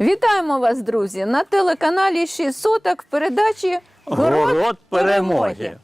Вітаємо вас, друзі, на телеканалі «Шість соток в передачі Город перемоги.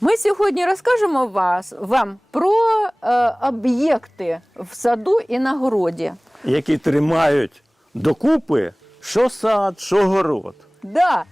Ми сьогодні розкажемо вас, вам про е, об'єкти в саду і на городі. які тримають докупи що сад, що город. Да.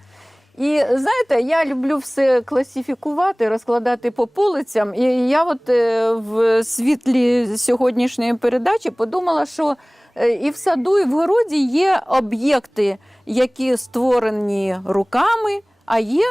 І знаєте, я люблю все класифікувати, розкладати по полицям. І я от е, в світлі сьогоднішньої передачі подумала, що е, і в саду, і в городі є об'єкти, які створені руками, а є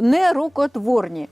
нерукотворні.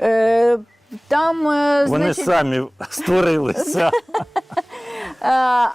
Е, Там, Вони значить, самі створилися.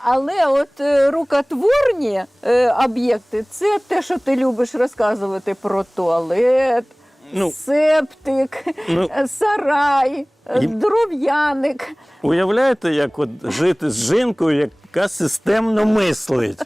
Але от е, рукотворні е, об'єкти це те, що ти любиш розказувати про туалет, Ну, септик, ну. сарай, І- дров'яник. Уявляєте, як от жити з жінкою, яка системно мислить.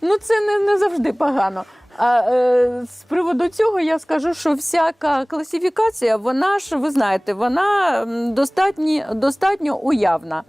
Ну це не, не завжди погано. А е, з приводу цього я скажу, що всяка класифікація, вона ж, ви знаєте, вона достатньо, достатньо уявна.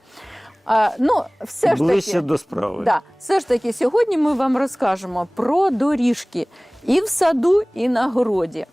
А, ну, все ж Ближче таки, до справи. Да, все ж таки, сьогодні ми вам розкажемо про доріжки і в саду, і на городі.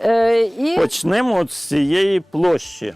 Е, і, Почнемо от з цієї площі.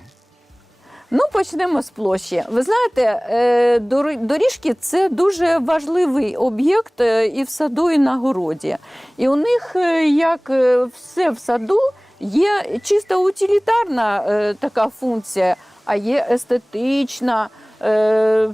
ну, почнемо з площі. Ви знаєте, е, доріжки це дуже важливий об'єкт е, і в саду, і на городі. І у них, е, як все в саду, є чисто утилітарна е, така функція, а є естетична. Е,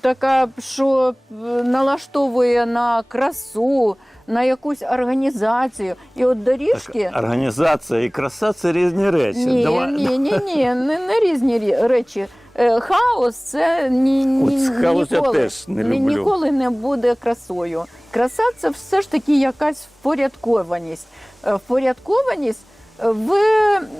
така, що е, налаштовує на красу, на якусь організацію. І от доріжки. Так, організація і краса це різні речі. Ні, Давай- ні, ні, ні, не, не різні речі. Е, Хаос це ні, ні, От хаос я ніколи, теж не люблю. ніколи не буде красою. Краса це все ж таки якась впорядкованість. Впорядкованість в,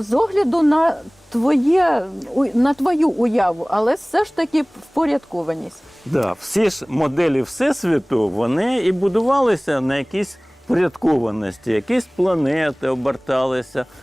з огляду на твоє на твою уяву, але все ж таки впорядкованість. Да, всі ж моделі Всесвіту вони і будувалися на якійсь порядкованості, якісь планети оберталися.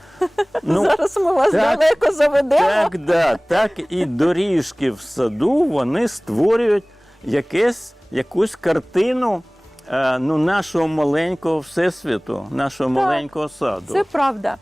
Ну, Зараз ми вас так, далеко заведемо. Так, да, так і доріжки в саду вони створюють якесь, якусь картину е, ну, нашого маленького всесвіту, нашого маленького саду. Це правда.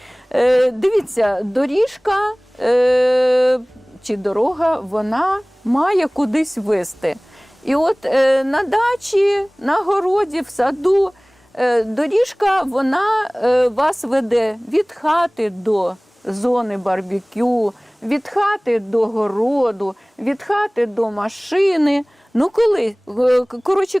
Е, дивіться, доріжка е, чи дорога, вона має кудись вести. І от е, на дачі, на городі, в саду е, доріжка вона е, вас веде від хати до зони барбекю, від хати до городу, від хати до машини. Ну коли, е, коротше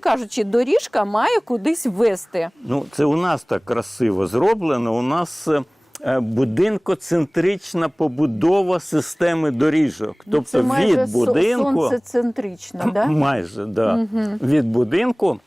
кажучи, доріжка має кудись вести. Ну, це у нас так красиво зроблено. У нас е, будинкоцентрична побудова системи доріжок. Тобто Це майже від будинку сонцецентрично, да? майже да, від будинку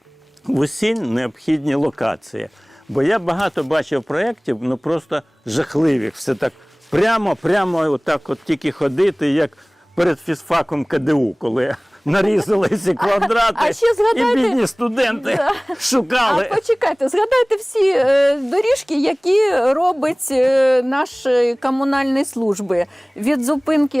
в усі необхідні локації. Бо я багато бачив проєктів, ну просто жахливих. Все так прямо, прямо, отак от тільки ходити, як перед фізфаком КДУ, коли нарізали ці квадрати, а ще згадайте- і бідні студенти шукали. А почекайте, згадайте всі е, доріжки, які робить е, наші комунальні служби від зупинки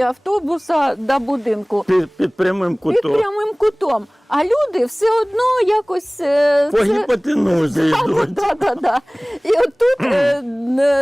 автобуса до будинку Під, під прямим під кутом. прямим кутом. А люди все одно якось е, По гіпотенузі йдуть. Да, да, да. І отут е,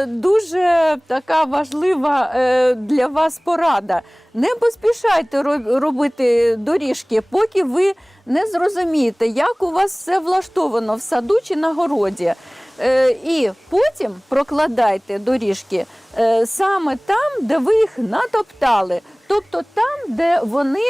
дуже така важлива е, для вас порада. Не поспішайте робити доріжки, поки ви не зрозумієте, як у вас все влаштовано в саду чи на городі. Е, І потім прокладайте доріжки е, саме там, де ви їх натоптали. Тобто там, де вони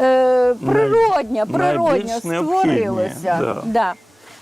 е, природньо, природньо найбільш да. Да.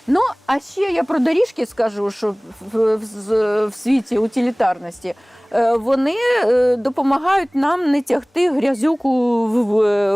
Ну, а ще я про доріжки скажу, що в, в, в світі утилітарності е, вони е, допомагають нам не тягти грязюку в,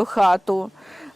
в хату.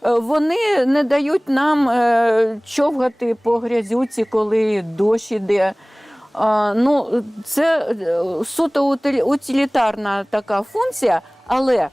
Е, Вони не дають нам е, човгати по грязюці, коли дощ іде. Ну, це е, суто утилітарна така функція, але е,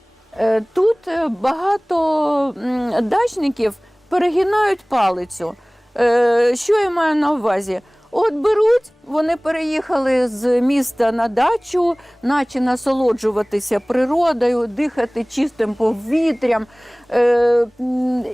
тут е, багато дачників перегинають палицю. Е, Що я маю на увазі? От беруть, вони переїхали з міста на дачу, наче насолоджуватися природою, дихати чистим повітрям. Е,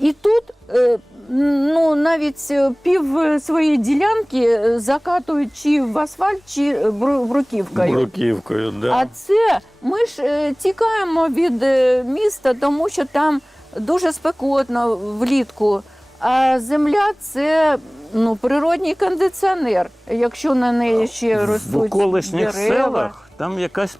і тут е, ну, навіть пів своєї ділянки закатують чи в асфальт, чи бруківкою. Бруківкою, да. А це ми ж е, тікаємо від е, міста, тому що там дуже спекотно влітку. А земля це ну, природній кондиціонер, якщо на неї ще ростуть в околишніх дерева. селах там якась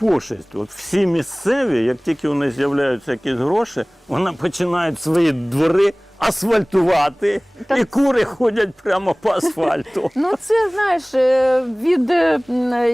пошесть. От всі місцеві, як тільки у них з'являються якісь гроші, вона починає свої двори асфальтувати, Так. і кури ходять прямо по асфальту. Ну це знаєш е, від е,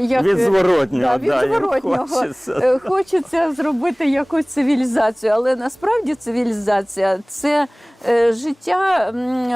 як, Від зворотнього, да, від да, зворотнього. хочеться. Е, хочеться зробити якусь цивілізацію, але насправді цивілізація це е, життя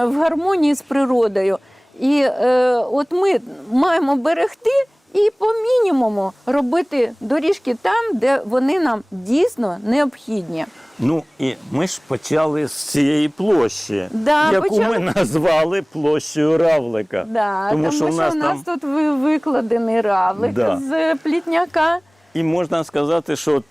в гармонії з природою. І е, от ми маємо берегти і по мінімуму робити доріжки там, де вони нам дійсно необхідні. Ну і ми ж почали з цієї площі, Да, яку почали. ми назвали площею Равлика. Да, Тому тому, що що, в нас у нас там- тут ви- викладений равлик Да. з плітняка. І можна сказати, що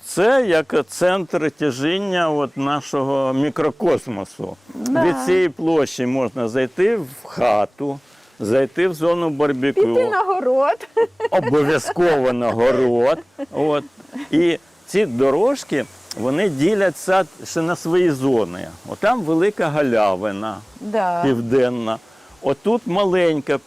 це як центр тяжіння от нашого мікрокосмосу. Да. Від цієї площі можна зайти в хату, зайти в зону барбекю, Піти на город. обов'язково на город. От. І ці дорожки вони ділять сад ще на свої зони. Отам велика галявина Да. південна. Отут маленька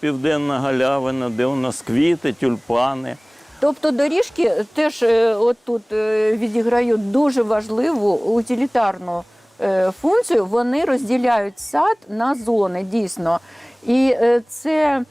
південна галявина, де у нас квіти, тюльпани. Тобто доріжки теж е, от тут е, відіграють дуже важливу утилітарну е, функцію. Вони розділяють сад на зони дійсно. І це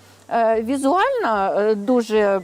візуально дуже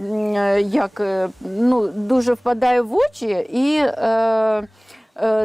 як ну дуже впадає в очі і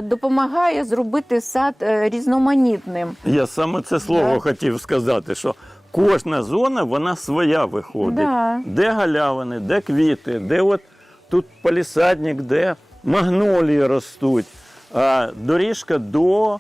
допомагає зробити сад е, різноманітним. Я саме це слово Да. хотів сказати, що кожна зона вона своя виходить. Да. Де галявини, де квіти, де от тут палісадник, де магнолії ростуть. А доріжка до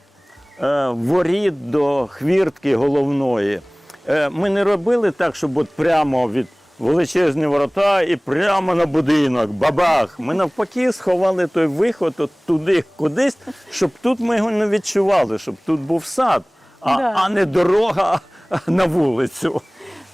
е, воріт, до хвіртки головної. Е, ми не робили так, щоб от прямо від величезні ворота і прямо на будинок, бабах. Ми навпаки сховали той виход от туди, кудись, щоб тут ми його не відчували, щоб тут був сад, а, Да. а не дорога на вулицю.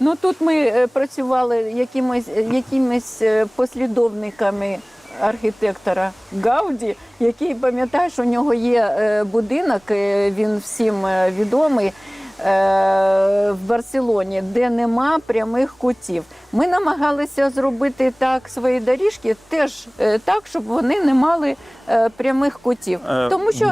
Ну тут ми е, працювали якимось, якимись е, послідовниками архітектора Гауді, який пам'ятаєш, у нього є е, будинок, е, він всім е, відомий. Е, В Барселоні, де нема прямих кутів, ми намагалися зробити так свої доріжки, теж е, так, щоб вони не мали е, прямих кутів. Тому що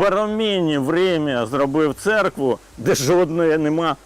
В Римі зробив церкву, де жодної нема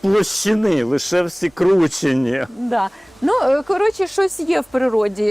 площини, лише всі кручені. Да. Ну, коротше, щось є в природі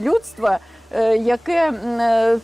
людства, яке е,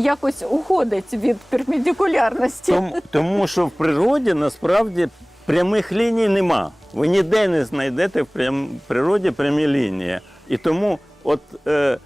якось уходить від перпендикулярності. Тому, тому що в природі насправді прямих ліній нема. Ви ніде не знайдете в природі прямі лінії. І тому от е,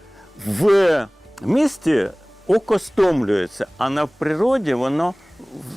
в місті око стомлюється, а на природі воно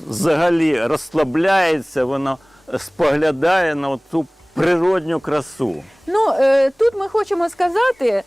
взагалі розслабляється, воно споглядає на ту природню красу. Ну, е, тут ми хочемо сказати, е,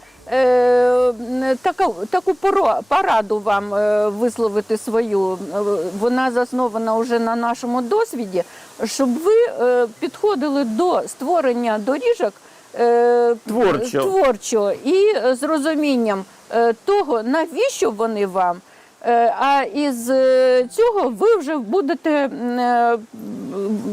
таку, таку поро- пораду вам е, висловити свою. Е, Вона заснована вже на нашому досвіді, щоб ви е, підходили до створення доріжок е, Творчо. творчо і е, з розумінням е, того, навіщо вони вам. Е, А із е, цього ви вже будете, е,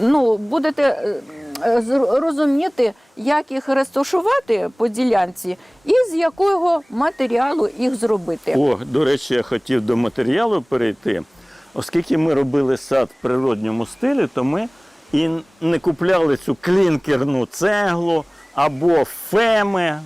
ну, будете е, розуміти, як їх розташувати по ділянці і з якого матеріалу їх зробити. О, до речі, я хотів до матеріалу перейти. Оскільки ми робили сад в природньому стилі, то ми і не купляли цю клінкерну цеглу або феми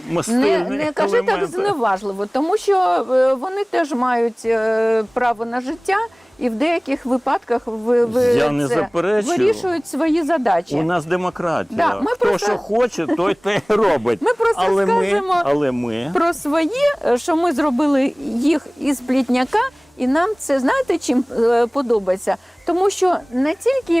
Не, не кажи так зневажливо, тому що е, вони теж мають е, право на життя, і в деяких випадках ви, ви Я не заперечую. вирішують свої задачі. У нас демократія. Да, ми Хто просто- що хоче, той те й робить. Ми просто але скажемо ми, але ми про свої, що ми зробили їх із плітняка, і нам це знаєте чим е, подобається? Тому що не тільки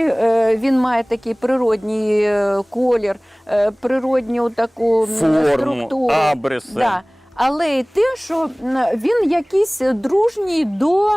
е, він має такий природній е, колір, е, природню таку м, Форму, структуру. абриси. Да. Але й те, що м, він якийсь дружній до е,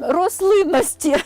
рослинності.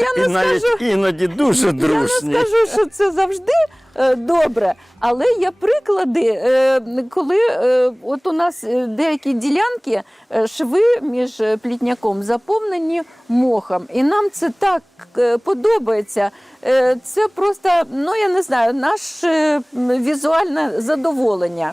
Я І не навіть скажу, іноді дуже я не дружні. скажу, що це завжди е, добре, але є приклади, е, коли е, от у нас е, деякі ділянки, е, шви між е, плітняком заповнені мохом. І нам це так е, подобається. Е, Це просто, ну я не знаю, наше візуальне задоволення.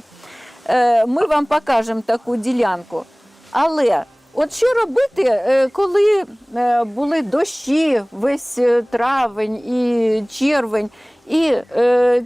Е, Ми вам покажемо таку ділянку. Але от що робити, е, коли е, були дощі весь е, травень і червень, і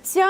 ця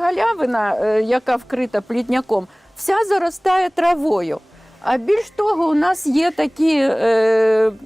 галявина, яка вкрита плітняком, вся заростає травою. А більш того, у нас є такі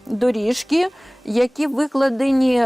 доріжки, які викладені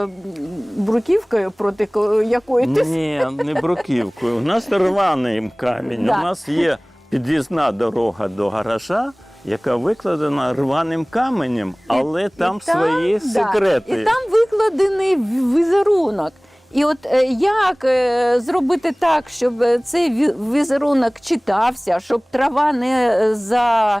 бруківкою, проти ко- якої ти Ні, не бруківкою. У нас рваний камінь. Да. У нас є під'їзна дорога до гаража, яка викладена рваним каменем, але там І свої да, секрети. І там викладений візерунок. І от е, як е, зробити так, щоб е, цей візерунок читався, щоб трава не за.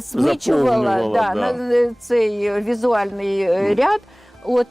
Смичувала да, да. на цей візуальний е, ряд. От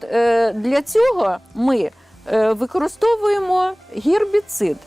для цього ми використовуємо гербіцид.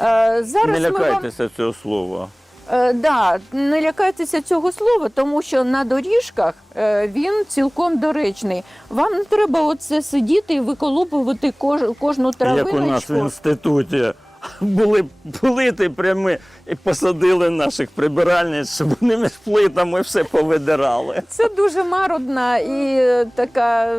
Е, зараз Не ми вам лякайтеся цього слова. Е, да, не лякайтеся цього слова, тому що на доріжках е, він цілком доречний. Вам не треба оце сидіти і виколупувати кож, кожну Як у нас в інституті були плити прямі і посадили наших прибиральниць, щоб вони між плитами все повидирали. Це дуже марудна і е, така,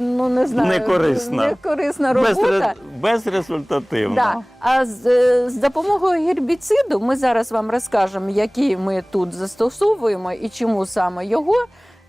ну не знаю, Некорисна. некорисна робота. ре- безрезультативно. Да. А з, е, з допомогою гербіциду ми зараз вам розкажемо, які ми тут застосовуємо і чому саме його.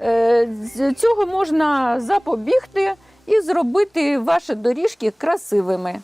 Е, З цього можна запобігти і зробити ваші доріжки красивими.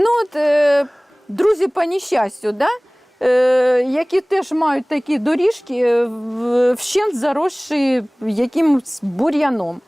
Ну от, е, друзі, по нещастю, да? е, які теж мають такі доріжки, е, вщент заросші якимось бур'яном.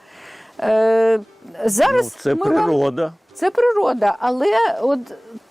Е, зараз Ну, це ми вам природа. це природа, але от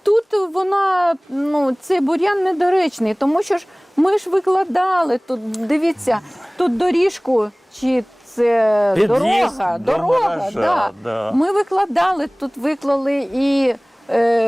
тут вона, ну, цей бур'ян недоречний, тому що ж ми ж викладали тут, дивіться, тут доріжку, чи це Під'їзд дорога, до дорога, гаража, да. да. Ми викладали, тут виклали і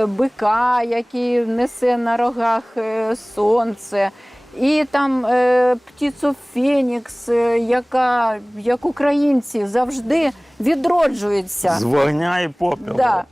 бика, який несе на рогах е, сонце. І там е, птицю Фенікс, е, яка, як українці, завжди відроджується. З вогня і попелу. Да.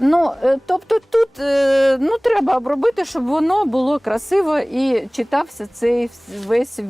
Ну, е, тобто тут е, ну, треба обробити, щоб воно було красиво і читався цей весь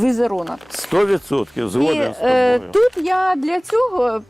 візерунок. Сто відсотків І згоден з е, тобою. тут я для цього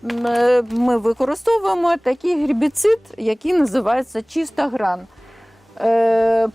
ми використовуємо такий гербіцид, який називається чистогран.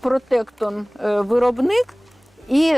Протектон виробник. І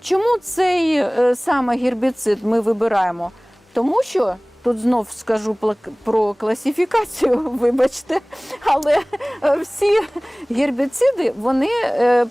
чому цей саме гербіцид ми вибираємо? Тому що тут знов скажу про класифікацію, вибачте, але е, всі гербіциди вони е,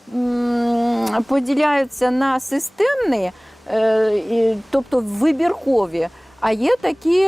поділяються на системні, е, тобто вибіркові. А є такі,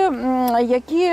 які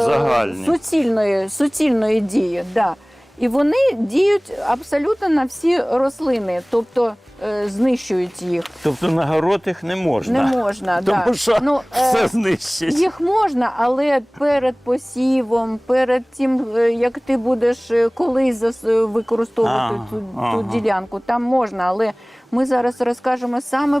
Загальні. суцільної, суцільної дії. Да. І вони діють абсолютно на всі рослини, тобто е, знищують їх. Тобто на город їх не можна. Не можна. Тому да. що Ну, е, все знищить. їх можна, але перед посівом, перед тим, е, як ти будеш е, колись зас- е, використовувати А, ту, ага. ту ділянку, там можна, але ми зараз розкажемо саме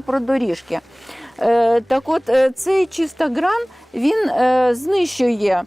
про доріжки. Е, так от, е, цей чистогран, він е, знищує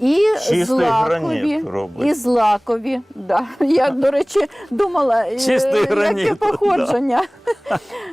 і Чистий злакові, граніт робить. і злакові. Да. Я, до речі, думала, е, Чистий яке граніт, походження.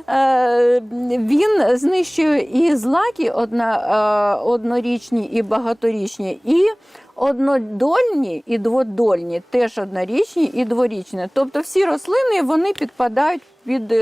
Е, Він знищує і злаки одна, е, однорічні і багаторічні, і однодольні і дводольні, теж однорічні і дворічні. Тобто всі рослини вони підпадають під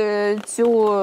цю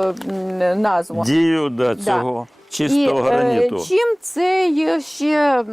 назву. Дію да, цього чистого І, е, граніту. чим цей ще е,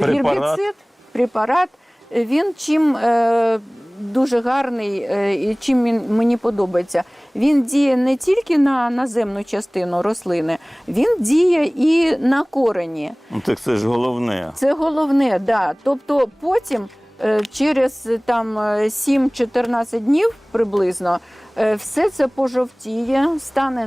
Препарат. гербіцид, препарат, він чим е, дуже гарний е, і чим він мені подобається. Він діє не тільки на наземну частину рослини, він діє і на корені. Ну, так це ж головне. Це головне, да. Тобто потім е, через е, там е, 7-14 днів приблизно е, все це пожовтіє, стане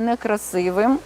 некрасивим.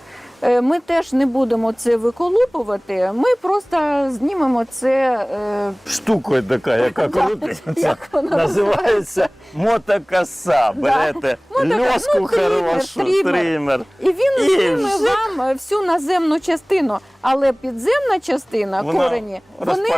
Е, Ми теж не будемо це виколупувати. Ми просто знімемо це. е, Штукою така, яка крутиться. Називається мотокоса. Берете льоску ну, хорошу, тример. І він зніме вам е, всю наземну частину, але підземна частина, корені, вони,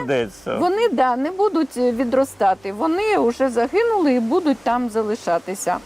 вони да, не будуть е, відростати. Вони вже загинули і будуть там залишатися.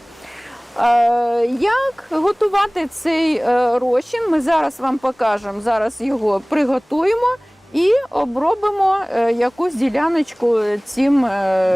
Е, як готувати цей е, розчин? Ми зараз вам покажемо. Зараз його приготуємо і обробимо е, якусь діляночку цим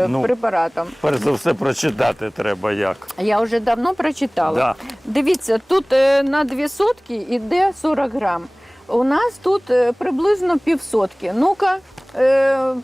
Ну. препаратом. Перш за все прочитати треба як. Я вже давно прочитала. Да. Дивіться, тут на дві сотки йде 40 грам. У нас тут приблизно півсотки. Ну-ка, е,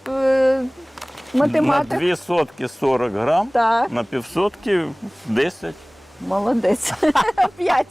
На дві сотки 40 грам, Так, на півсотки 10. Молодець. П'ять.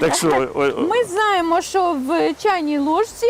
Так що, ой, ой, Ми знаємо, що в чайній ложці,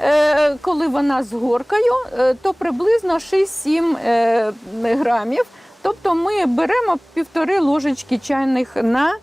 е, коли вона з горкою, е, то приблизно 6-7 е, грамів. Тобто ми беремо півтори ложечки чайних на.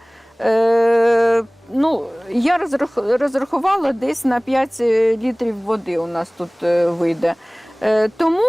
Е, ну, я розрах- розрахувала десь на 5 літрів води у нас тут е, вийде. Е, тому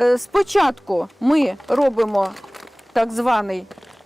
е, спочатку ми робимо так званий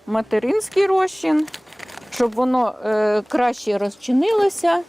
материнський розчин, щоб воно е, краще розчинилося.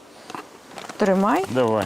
Тримай. давай.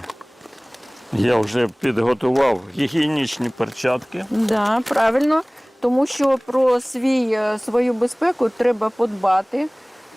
Я вже підготував гігієнічні перчатки. Да, правильно. Тому що про свій, е, свою безпеку треба подбати,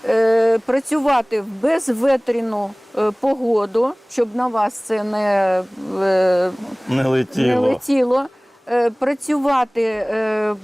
е, працювати в безветряну е, погоду, щоб на вас це не, е, Не не летіло. Е, Працювати е,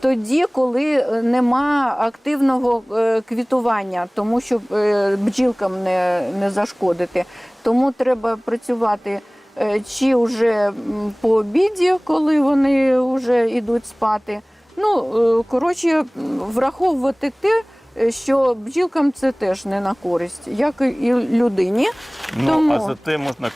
тоді, коли нема активного е, квітування, тому що е, бджілкам не, не зашкодити. Тому треба працювати е, чи вже по обіді, коли вони вже йдуть спати. Ну, е, коротше, враховувати те, е, що бджілкам це теж не на користь, як і людині. Ну, Тому- а зате можна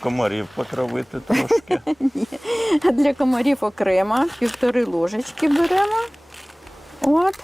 комарів потравити трошки. Для комарів окремо півтори ложечки беремо. От.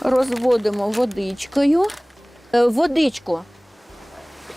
Розводимо водичкою. Е, Водичку.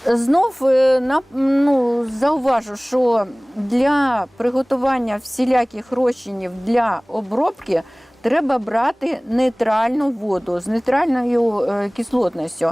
Знов е, ну, зауважу, що для приготування всіляких розчинів для обробки треба брати нейтральну воду з нейтральною е, кислотністю.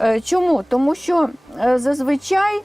Е, Чому? Тому що е, зазвичай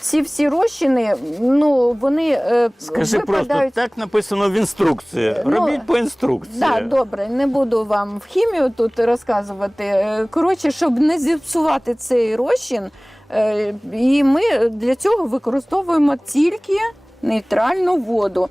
ці всі розчини, ну вони Скажи просто, так написано в інструкції. Ну, Робіть по інструкції. Да, добре, не буду вам в хімію тут розказувати. Коротше, щоб не зіпсувати цей розчин, і ми для цього використовуємо тільки нейтральну воду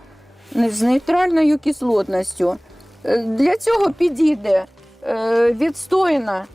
з нейтральною кислотністю. Е, Для цього підійде е, відстояна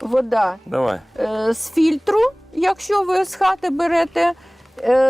вода Давай. е, з фільтру, якщо ви з хати берете.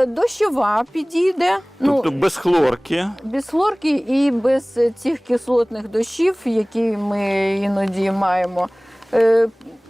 Дощова підійде. Ну, Тобто без хлорки. без хлорки і без цих кислотних дощів, які ми іноді маємо.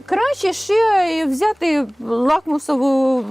Краще ще взяти лакмусову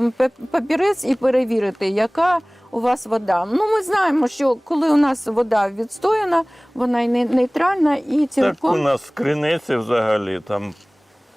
папірець і перевірити, яка у вас вода. Ну, ми знаємо, що коли у нас вода відстояна, вона і нейтральна і Так у нас в криниці взагалі там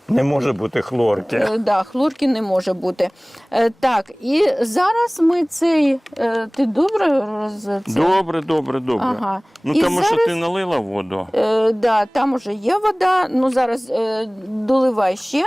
не може бути хлорки. Е, Да, хлорки не може бути. Е, Так, і зараз ми цей. е, Ти добре роз це? Добре, добре, добре. Ага. Ну І тому що зараз- ти налила воду. Е, да, там уже є вода. Ну зараз е, доливай ще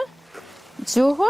цього.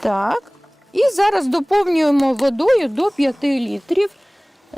Так. І зараз доповнюємо водою до 5 літрів,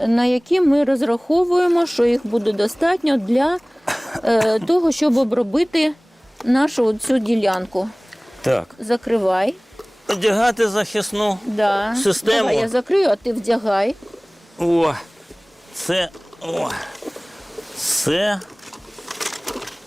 на які ми розраховуємо, що їх буде достатньо для е, того, щоб обробити нашу цю ділянку. Так. Закривай. Одягати захисну. Да. Систему. Давай я закрию, а ти вдягай. О, це. О, це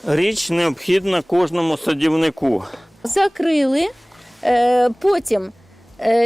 річ необхідна кожному садівнику. закрили. Е, потім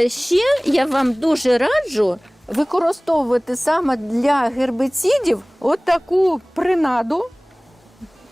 ще я вам дуже раджу використовувати саме для гербіцидів от принаду.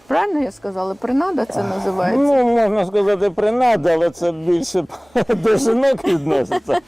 Правильно я сказала? Принада це називається. Ну, можна сказати, принада, але це більше до жінок відноситься.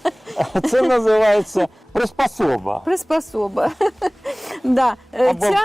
Це називається приспособа. Приспособа. да. е, Або Ця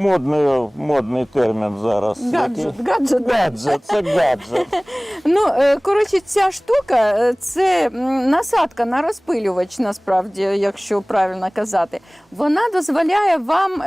модний, модний термін зараз. гаджет, який- гаджет, да. Гаджет, це гаджет. Ну, е, коротше, ця штука е, це насадка на розпилювач, насправді, якщо правильно казати. Вона дозволяє вам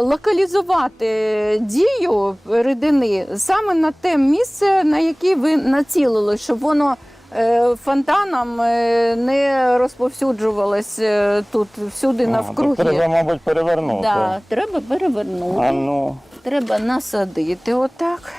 локалізувати дію рідини саме на те місце, на яке ви націлили, щоб воно е, фонтаном е, не розповсюджувалось е, тут всюди А, навкруги. Треба, мабуть, перевернути. Да, треба перевернути. А ну, Треба насадити отак.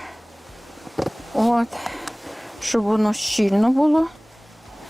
От. Щоб воно щільно було.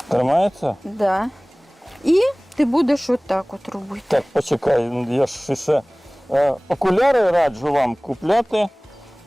тримається? Да. І ти будеш отак от робити. Так, почекай, я ж ще. Е, окуляри раджу вам купляти,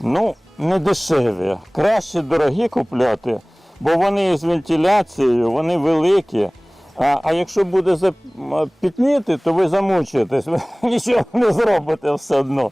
ну, не дешеві. Краще дорогі купляти, бо вони з вентиляцією, вони великі. А, а якщо буде запітніти, то ви замучуєтесь, ви нічого не зробите все одно.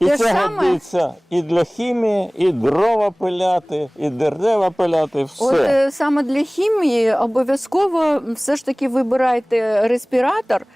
І Те це саме- годиться і для хімії, і дрова пиляти, і дерева пиляти, все. От е, саме для хімії обов'язково все ж таки вибирайте респіратор,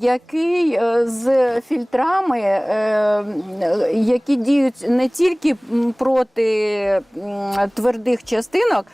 який е, з фільтрами, е, е, які діють не тільки проти твердих частинок,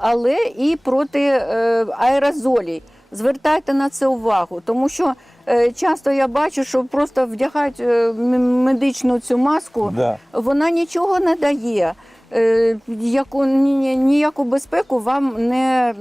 але і проти е, аерозолій. Звертайте на це увагу, тому що е, часто я бачу, що просто вдягають е, медичну цю маску, Да. вона нічого не дає. Е, Яку, ні- ні- ніяку безпеку вам не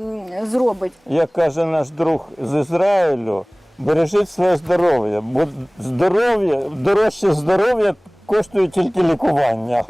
зробить. як каже наш друг з Ізраїлю, бережіть своє здоров'я, бо здоров'я, дорожче здоров'я коштує тільки лікування.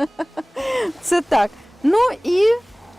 Це так. Ну і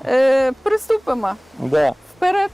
е, приступимо Да. вперед.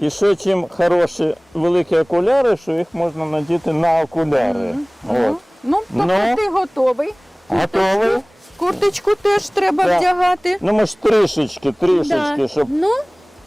І ще чим хороші великі окуляри, що їх можна надіти на окуляри. От. Ну, тобто Ну. ти готовий. Готовий? Курточку теж треба Да. вдягати. Ну, може, трішечки, трішечки, Да. щоб Ну,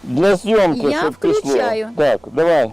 для зйомки, Я щоб включаю. пішло. Так, давай.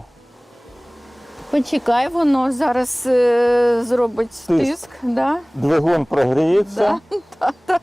Почекай, воно зараз е, зробить Тиск. тиск. Да. Двигун прогріється. Да.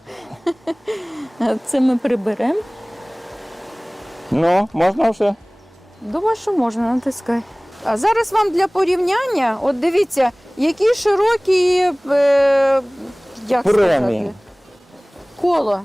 Це ми приберемо. Ну, можна вже? Думаю, що можна, натискай. А зараз вам для порівняння, от дивіться, які широкі е, як Премії. сказати, коло.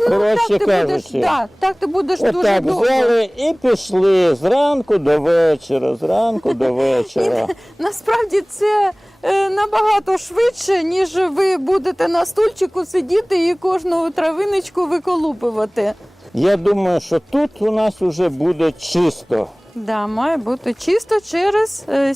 Ну, Коротше так ти будеш, кажучи. да, так ти будеш дуже Отак довго. взяли і пішли зранку до вечора, зранку до вечора. Насправді це е, набагато швидше, ніж ви будете на стульчику сидіти і кожну травиночку виколупувати. Я думаю, що тут у нас вже буде чисто. Да, має бути чисто через е,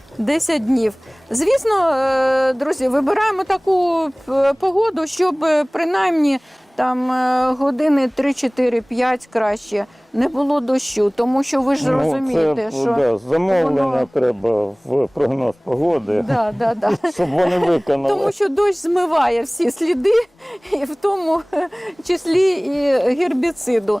7-10 днів. Звісно, е, друзі, вибираємо таку е, погоду, щоб е, принаймні там е, години 3-4-5 краще не було дощу, тому що ви ж розумієте, Ну, це, що да, замовлення воно- треба в прогноз погоди, да, да, да. щоб вони виконали. Тому що дощ змиває всі сліди, і в тому числі і гербіциду.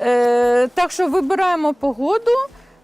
Е, так що вибираємо погоду.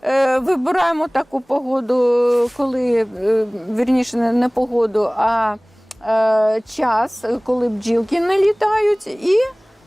е, Вибираємо таку погоду, коли е, вірніше не, погоду, а час, коли бджілки не літають, і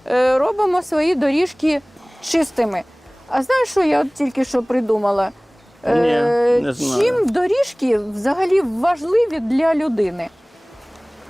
е, робимо свої доріжки чистими. А знаєш, що я от тільки що придумала? Е, Ні, не знаю. Чим доріжки взагалі важливі для людини?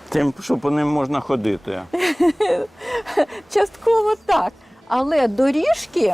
Тим, що по ним можна ходити. Частково так. Але доріжки,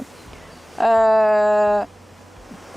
е,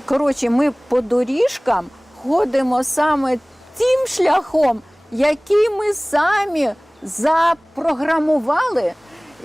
коротше, ми по доріжкам ходимо саме тим шляхом, який ми самі запрограмували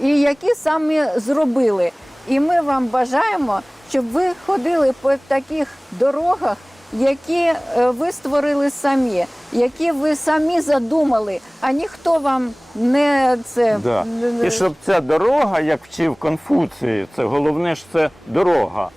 і який самі зробили. І ми вам бажаємо, щоб ви ходили по таких дорогах, які е, ви створили самі, які ви самі задумали, а ніхто вам не це Да. І щоб ця дорога, як вчив Конфуцій, це головне ж це дорога.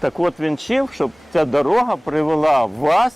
Так от він вчив, щоб ця дорога привела вас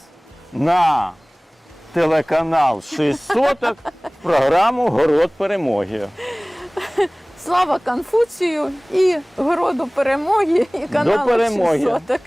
на телеканал 6 соток програму Город перемоги. Слава Конфуцію і городу перемоги, і каналу перемоги. 6 соток.